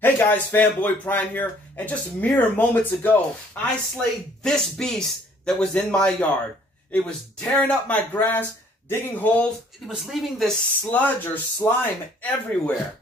Hey guys, Fanboy Prime here, and just mere moments ago, I slayed this beast that was in my yard. It was tearing up my grass, digging holes, it was leaving this sludge or slime everywhere.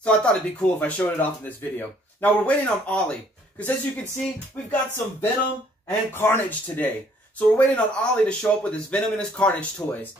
So I thought it'd be cool if I showed it off in this video. Now we're waiting on Ollie, because as you can see, we've got some Venom and Carnage today. So we're waiting on Ollie to show up with his Venom and his Carnage toys.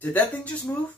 Did that thing just move?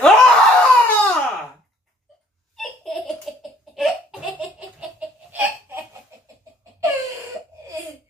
Ah!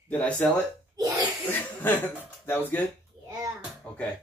Did I sell it? Yeah. that was good? yeah. Okay.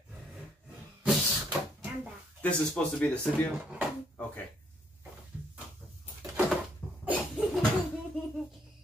I'm back. This is supposed to be the Scipio? Okay.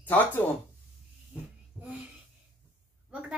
Talk to him.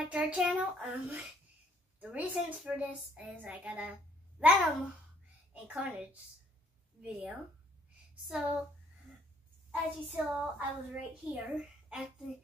Back to our channel. Um, the reasons for this is I got a Venom and Carnage video. So, as you saw, I was right here at the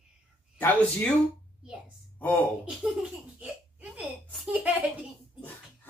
That was you? yes. Oh. you didn't see anything.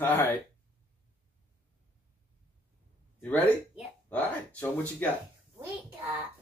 Alright. You ready? Yep. Alright, show them what you got. We got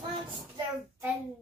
Monster Venom.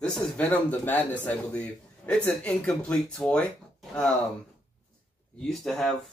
This is Venom the Madness, I believe. It's an incomplete toy. Um, used to have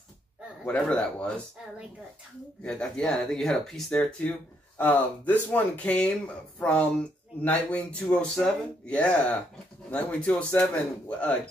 whatever that was. uh, like a tongue. Yeah, yeah, I think you had a piece there too. Um, this one came from Nightwing 207. Yeah, Nightwing 207 uh,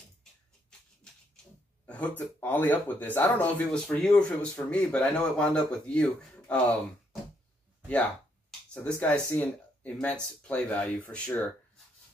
hooked Ollie up with this. I don't know if it was for you or if it was for me, but I know it wound up with you. Um, yeah, so this guy's seeing immense play value for sure.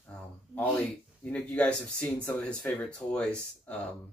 Um, Ollie, you know, you guys have seen some of his favorite toys, um,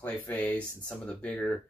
Clayface and some of the bigger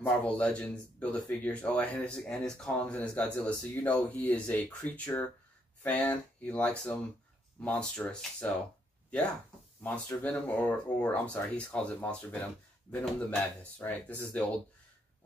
Marvel Legends build a figures. Oh, and his and his Kongs and his Godzilla. So you know he is a creature fan. He likes them monstrous. So yeah, Monster Venom, or or I'm sorry, he calls it Monster Venom. Venom the Madness, right? This is the old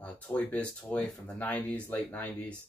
uh, Toy Biz toy from the '90s, late '90s.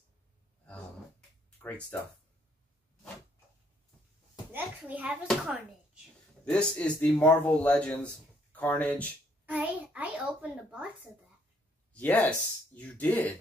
Um, great stuff. Next we have is Carnage. This is the Marvel Legends Carnage. I I opened the box of that. Yes, you did.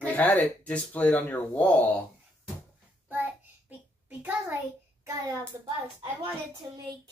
We had it displayed on your wall. But be, because I got it out of the box, I wanted to make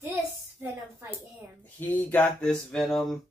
this Venom fight him. he got this Venom.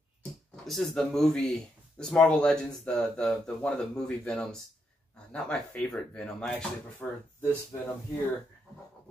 This is the movie. This Marvel Legends, the the, the one of the movie Venoms. Uh, not my favorite Venom. I actually prefer this Venom here.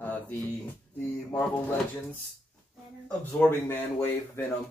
Uh, the the Marvel Legends Venom. absorbing man wave Venom.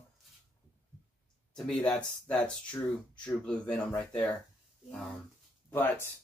To me, that's that's true true blue Venom right there. Yeah. Um, but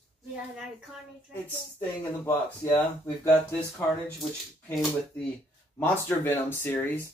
got Carnage right it's staying in the box. Yeah, we've got this Carnage, which came with the Monster Venom series,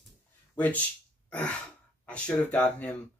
which uh, I should have gotten him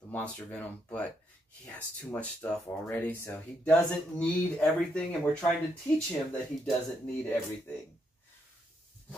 the Monster Venom, but he has too much stuff already, so he doesn't need everything, and we're trying to teach him that he doesn't need everything.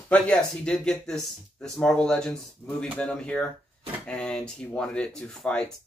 But yes, he did get this this Marvel Legends movie Venom here, and he wanted it to fight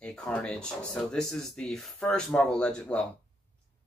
a Carnage. So this is the first Marvel Legend. Well,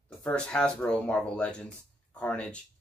the first Hasbro Marvel Legends Carnage.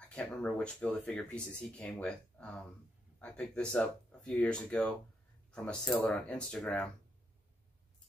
I can't remember which Build-A-Figure pieces he came with. Um, I picked this up a few years ago from a seller on Instagram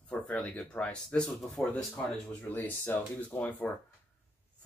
for a fairly good price. This was before this Carnage was released, so he was going for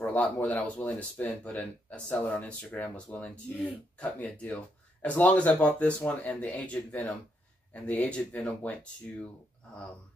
for a lot more than I was willing to spend. But an, a seller on Instagram was willing to cut me a deal as long as I bought this one and the Agent Venom. And the Agent Venom went to um,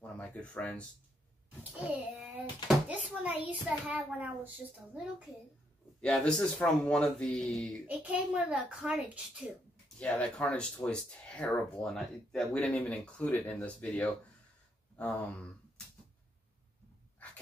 one of my good friends, And this one I used to have when I was just a little kid. Yeah, this is from one of the. It came with a Carnage too. Yeah, that Carnage toy is terrible, and I that we didn't even include it in this video. Um,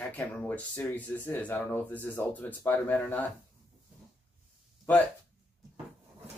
I can't remember which series this is. I don't know if this is Ultimate Spider-Man or not, but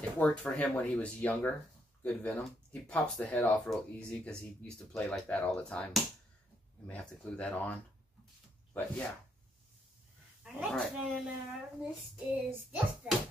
it worked for him when he was younger. Good Venom. He pops the head off real easy because he used to play like that all the time. We may have to glue that on, but yeah. Our next Venom on our is this Venom.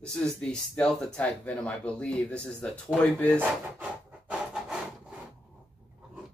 This is the Stealth Attack Venom, I believe. This is the Toy Biz.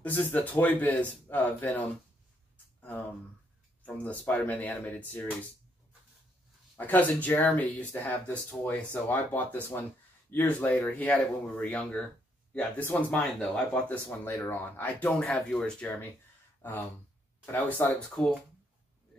This is the Toy Biz uh, Venom um, from the Spider-Man the Animated Series. My cousin Jeremy used to have this toy, so I bought this one years later. He had it when we were younger. Yeah, this one's mine though. I bought this one later on. I don't have yours, Jeremy. Um, but I always thought it was cool.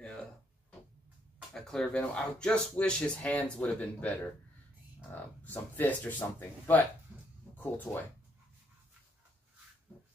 Yeah, a clear venom. I just wish his hands would have been better. Uh, some fist or something. But cool toy.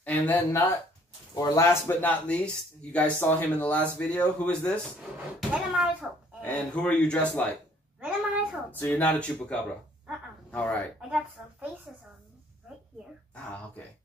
And then not, or last but not least, you guys saw him in the last video. Who is this? Venomized Hope. And who are you dressed like? Venomized Hope. So you're not a chupacabra. Uh-uh. All right. I got some faces on me right here. Ah, okay.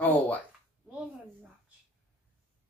Oh, I- Me and him match.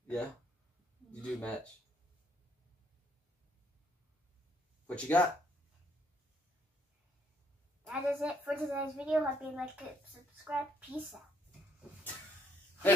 yeah. You do match. What you got? That is it for today's video. Hope you like it, subscribe. Peace out. All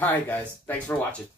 right, guys. Thanks for watching.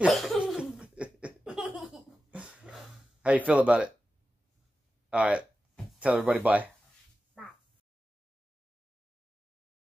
How you feel about it? All right. Tell everybody bye.